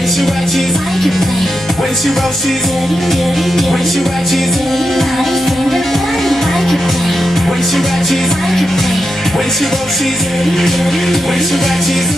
ratchets, when she rolls, she's when she ratchets, when she ratchets, when she rolls, she's when she ratchets.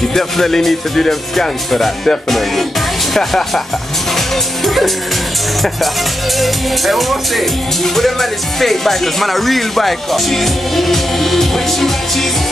You definitely need to do them scans for that, definitely. Hey, what was it? What them man is fake bikers, man, a real biker. When she ratchets,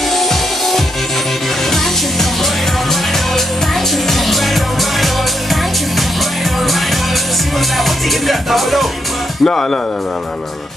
No, no, no, no, no, no, no.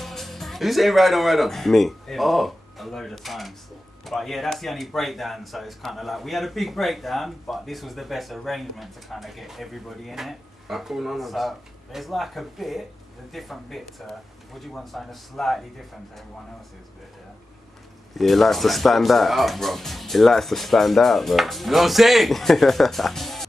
You say right on, right on. Me. him Oh. a load of times. But yeah, that's the only breakdown. So it's kind of like we had a big breakdown, but this was the best arrangement to kind of get everybody in it. Ah, cool, no, no. So there's like a bit, a different bit to. Would you want something slightly different to everyone else's bit? Yeah. Yeah, he likes to stand out. Out, bro. He likes to stand out, bro. You know what I'm saying?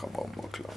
Up on my club.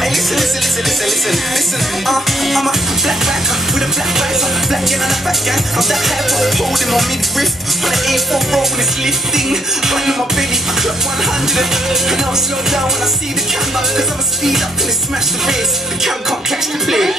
Hey, listen, listen, listen, listen, listen, listen. Uh, I'm a black biker with a black visor, black gun and a fat gang. I'm that hyper, holding my midriff. When I aim for roll when it's lifting, button on my belly, I clock 100. And I'll slow down when I see the camera, cause I'm a speed up and it smash the bass. The cam can't catch the play.